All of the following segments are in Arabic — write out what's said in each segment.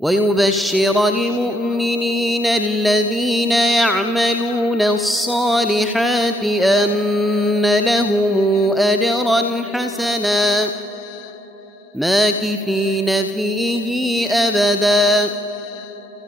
ويبشر المؤمنين الذين يعملون الصالحات أن لهم أجرا حسنا ماكثين فيه أبدا.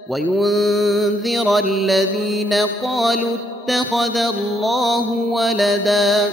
وينذر الذين قالوا اتخذ الله ولدا.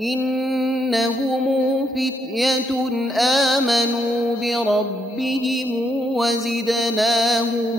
إنهم فتية آمنوا بربهم وزدناهم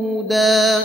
هدى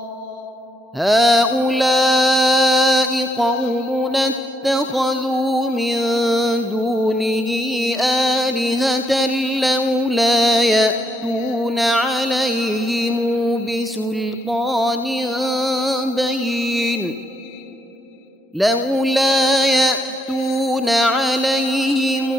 هؤلاء قومنا اتخذوا من دونه آلهة لولا يأتون عليهم بسلطان بين. لولا يأتون عليهم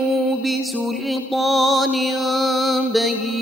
بسلطان بين.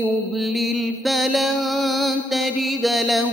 فلن تجد له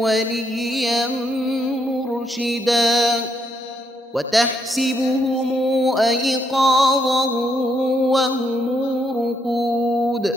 وليا مرشدا. وتحسبهم أيقاظا وهم رقود.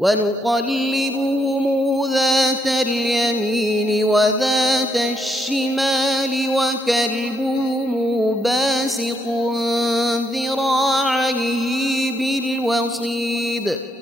ونقلبهم ذات اليمين وذات الشمال وكلبهم باسق ذراعيه بالوصيد.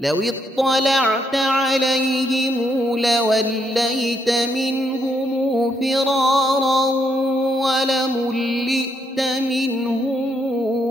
لو اطلعت عليهم لوليت منهم فرارا ولملئت منهم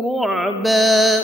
رعبا.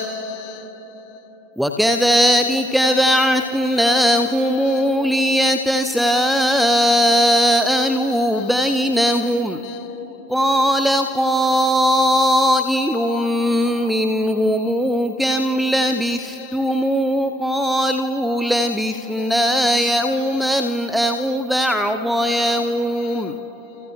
وكذلك بعثناهم ليتساءلوا بينهم. قال قائل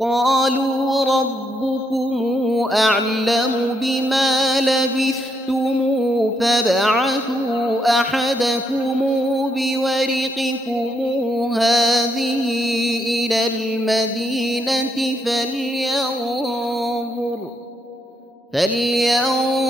قالوا ربكم أعلم بما لبثتم فابعثوا أحدكم بورقكم هذه إلى المدينة فلينظر فلينظر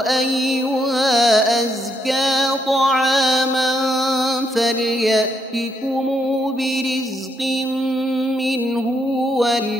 أيها أزكى طعاما فلياتكم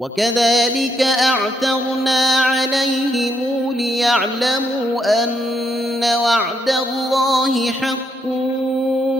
وكذلك اعثرنا عليهم ليعلموا أن وعد الله حق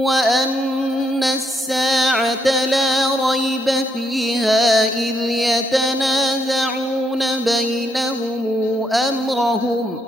وأن الساعة لا ريب فيها إذ يتنازعون بينهم أمرهم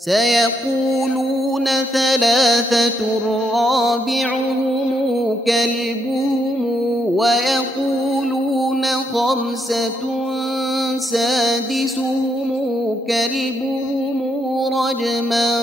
سيقولون ثلاثة رابعهم كلبهم ويقولون خمسة سادسهم كلبهم رجما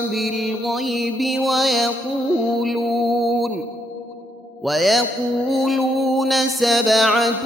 بالغيب ويقولون ويقولون سبعة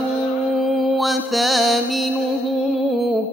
وثامنهم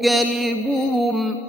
كلبهم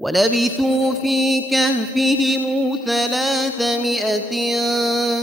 ولبثوا في كهفهم ثلاثمائة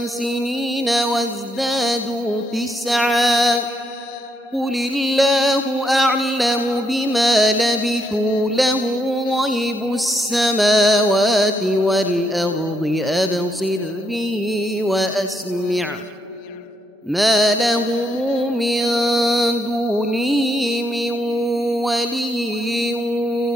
سنين وازدادوا تسعا. قل الله أعلم بما لبثوا له غيب السماوات والأرض. أبصر به وأسمع. ما لهم من دونه من ولي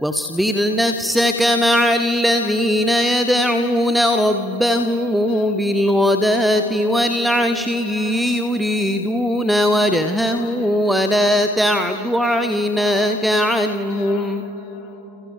واصبر نفسك مع الذين يدعون ربهم بالغداة والعشي يريدون وجهه ولا تعد عيناك عنهم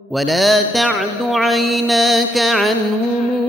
ولا تعد عيناك عنهم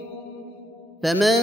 فمن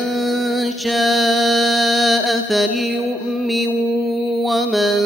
شاء فليؤمن ومن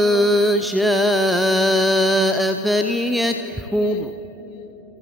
شاء فليكفر.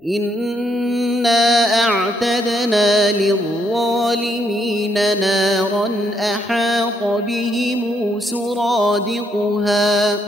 إنا أعتدنا للظالمين نارا أحاط بهم سرادقها.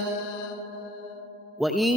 وإن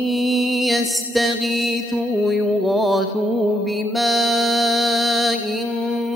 يستغيثوا يغاثوا بماء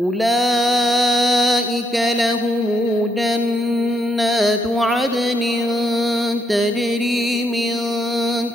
أولئك لهم جنات عدن تجري من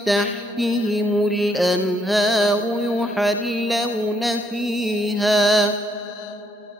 تحتهم الأنهار يحلون فيها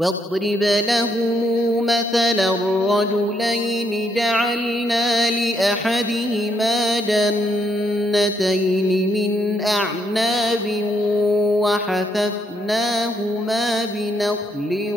واضرب لهم مثلا الرجلين جعلنا لأحدهما جنتين من أعناب وحففناهما بنخل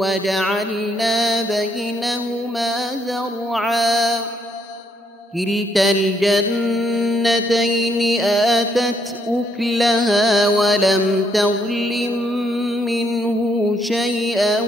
وجعلنا بينهما زرعا. كلتا الجنتين آتت أكلها ولم تظلم شيئا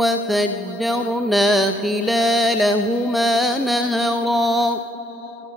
وفجرنا خلالهما نهرا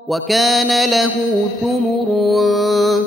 وكان له ثمر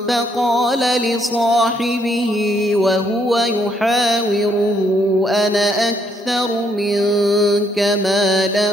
فقال لصاحبه وهو يحاوره أنا أكثر منك مالا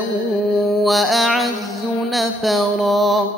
وأعز نفرا.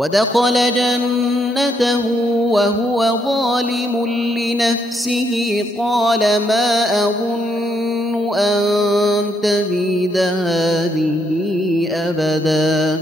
ودخل جنته وهو ظالم لنفسه. قال ما أظن أن تبيد هذه أبدا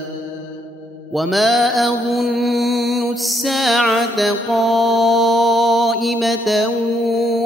وما أظن الساعة قائمة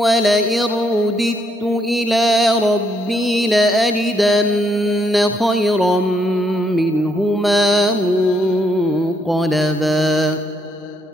ولئن رددت إلى ربي لأجدن خيرا منهما. منقلبا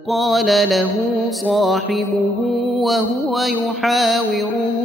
قال له صاحبه وهو يحاوره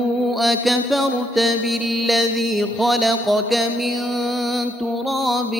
أكفرت بالذي خلقك من تراب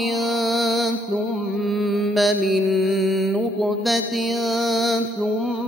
ثم من نطفة ثم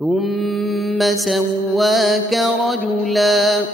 ثم سواك رجلا.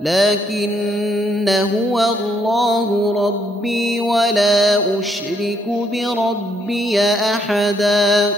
لكن هو الله ربي ولا أشرك بربي أحدا.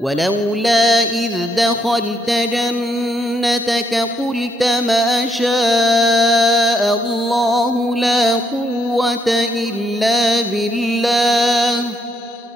ولولا إذ دخلت جنتك قلت ما شاء الله لا قوة إلا بالله.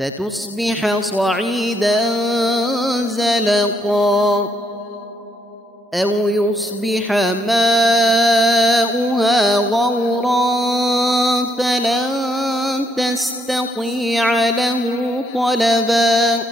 فتصبح صعيدا زلقا أو يصبح ماؤها غورا فلن تستطيع له طلبا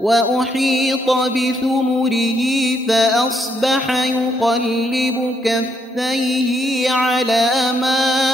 وأحيط بثمره فأصبح يقلب كفيه على ما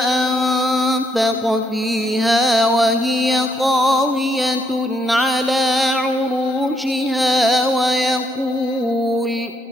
أنفق فيها وهي خاويه على عروشها ويقول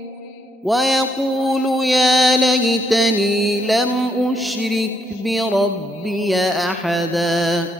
ويقول يا ليتني لم أشرك بربي أحدا.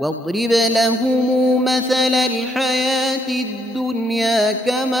واضرب لهم مثل الحياة الدنيا كماء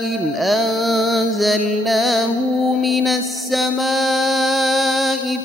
إن أنزلناه من السماء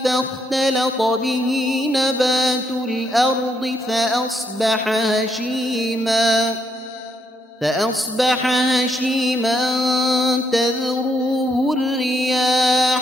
فاختلط به نبات الأرض فأصبح هشيما فأصبح هشيما تذروه الرياح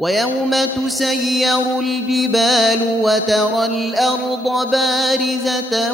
ويوم تسير الجبال وترى الأرض بارزة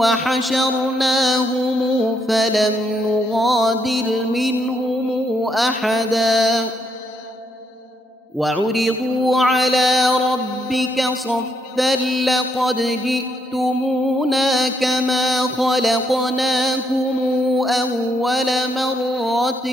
وحشرناهم فلم نغادر منهم أحدا. وعرضوا على ربك صفا لقد جئتمونا كما خلقناكم اول مره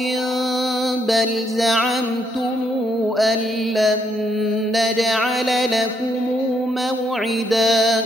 بل زعمتم ان لن نجعل لكم موعدا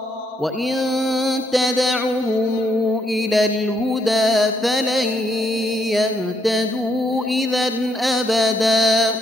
وإن تدعهم إلى الهدى فلن يهتدوا إذا أبدا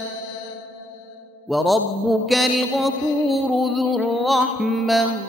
وربك الغفور ذو الرحمة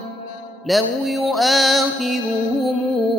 لو يؤاخذهم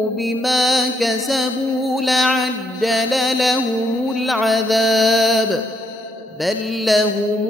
بما كسبوا لعجل لهم العذاب بل لهم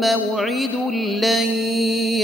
موعد لن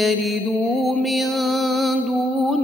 يجدوا من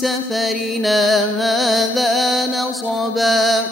سفرنا هذا نصبا.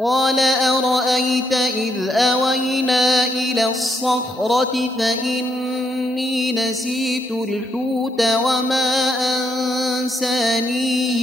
قال أرأيت إذ أوينا إلى الصخرة فإني نسيت الحوت وما أنسانيه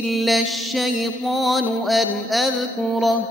إلا الشيطان أن أذكره.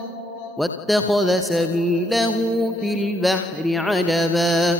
واتخذ سبيله في البحر عجبا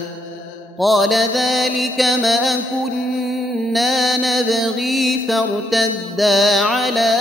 قال ذلك ما كنا نبغي فارتدا على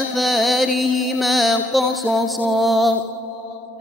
آثارهما قصصا.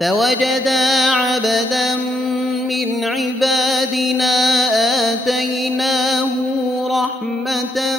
فوجدا عبدا من عبادنا آتيناه رحمة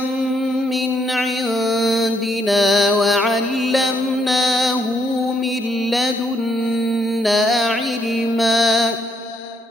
من عندنا وعلمناه من لدنا علما.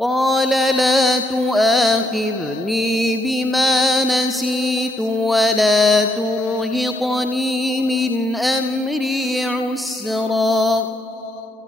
قال لا تؤاخذني بما نسيت ولا ترهقني من أمري عسرا.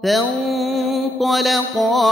فانطلقا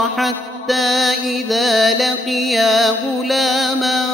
حتى إذا لقيا غلاما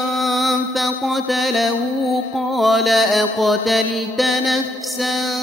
فقتله قال أقتلت نفسا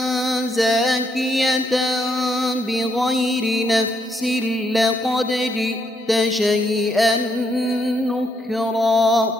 زاكية بغير نفس لقد جئت شيئا نكرا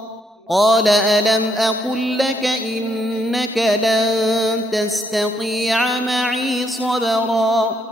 قال ألم أقل لك إنك لن تستطيع معي صبرا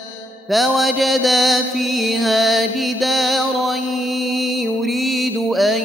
فوجدا فيها جدارا يريد أن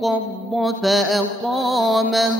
ينقض فأقامه.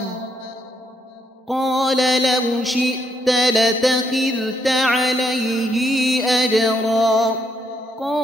قال لو شئت لتخذت عليه أجرا.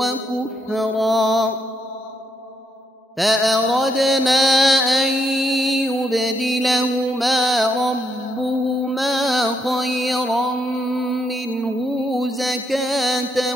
وكفرا. فأردنا أن يبدلهما ربهما خيرا منه زكاة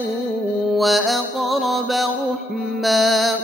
وأقرب رحما.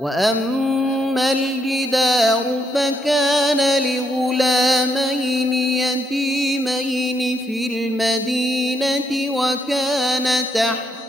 وأما الجدار فكان لغلامين يتيمين في المدينة وكان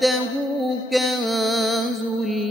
تحته كنز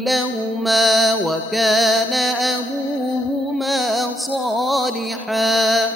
لهما وكان أبوهما صالحا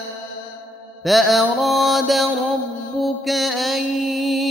فأراد ربك أن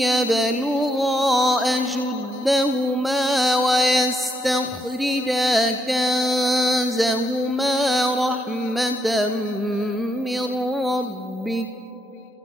يبلغا أشدهما ويستخرجا كنزهما رحمة من ربك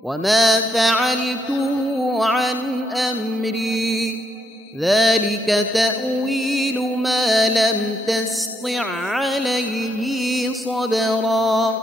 وما فعلته عن أمري ذلك تأويل ما لم تسطع عليه صبرا.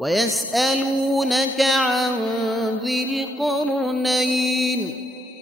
ويسألونك عن ذي القرنين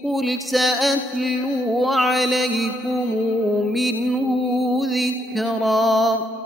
قل سأتلو عليكم منه ذكرا.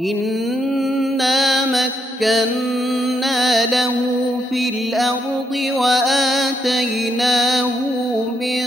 إنا مكنا له في الأرض وآتيناه من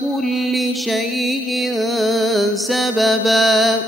كل شيء سببا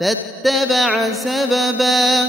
فاتبع سببا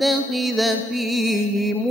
تتخذ فيهم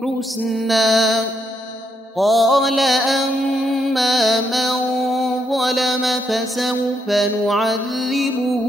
حسنا. قال أما من ظلم فسوف نعذبه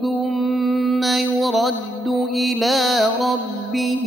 ثم يرد إلى ربه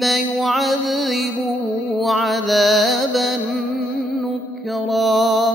فيعذبه عذابا نكرا.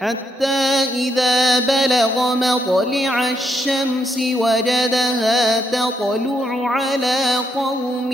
حتى إذا بلغ مطلع الشمس وجدها تطلع على قوم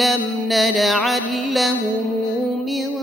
لم نجعل لهم من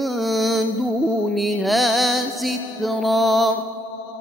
دونها سترا.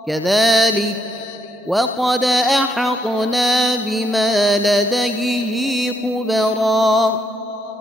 كذلك وقد أحطنا بما لديه خبرا.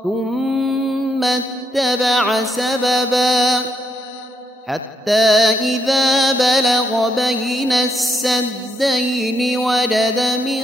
ثم اتبع سببا. حتى إذا بلغ بين السدين وجد من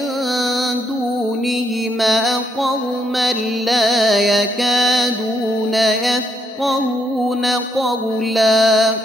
دونهما قوما لا يكادون يفقهون قولا.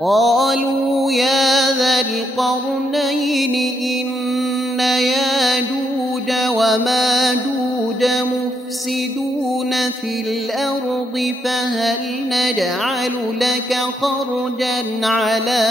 قالوا يا ذا القرنين إن ياجوج وماجوج مفسدون. في الأرض فهل نجعل لك خرجا على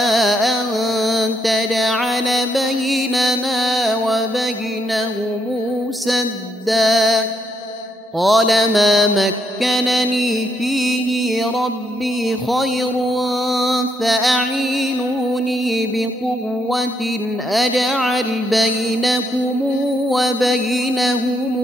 أن تجعل بيننا وبينهم سدا؟ قال ما مكنني فيه ربي خير فأعينوني بقوة أجعل بينكم وبينهم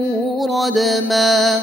ردما.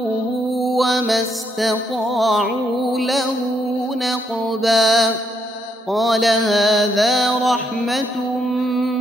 وما استطاعوا له نقبا. قال هذا رحمة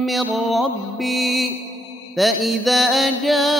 من ربي. فإذا جاء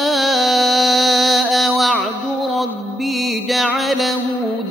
وعد ربي جعله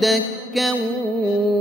دكا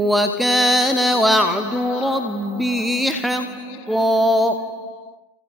وكان وعد ربي حقا.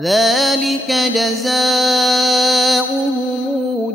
ذلك جزاؤهم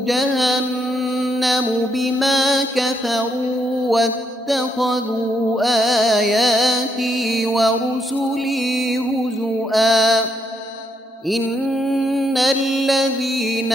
جهنم بما كفروا واتخذوا آياتي ورسلي سوءا إن الذين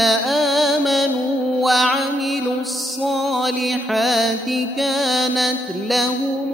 آمنوا وعملوا الصالحات كانت لهم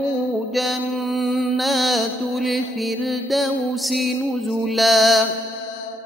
جنات الفردوس نزلا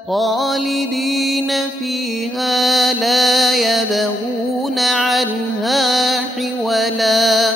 خالدين فيها لا يبغون عنها حولا.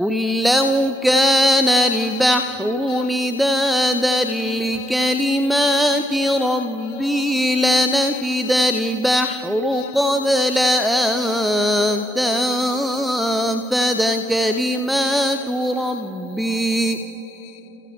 قل لو كان البحر مدادا لكلمات ربي لنفد البحر قبل أن تنفد كلمات ربي.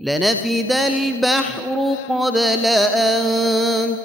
لنفد البحر قبل أن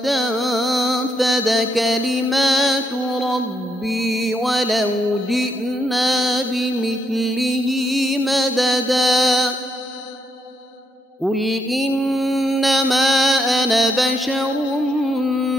تنفد كلمات ربي ولو جئنا بمثله مددا. قل إنما أنا بشر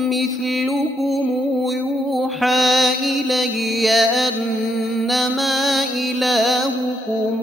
مثلكم يوحى إلي أنما إلهكم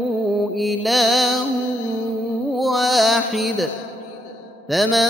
إله واحد فمن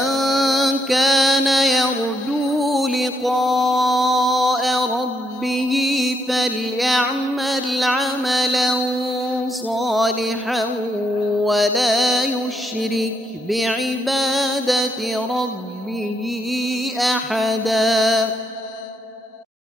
كان يرجو لقاء ربه فليعمل عملا صالحا ولا يشرك بعبادة ربه أحدا.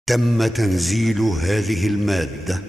تم تنزيل هذه المادة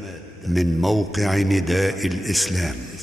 من موقع نداء الإسلام.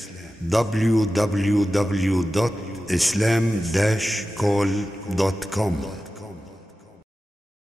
www.islam-call.com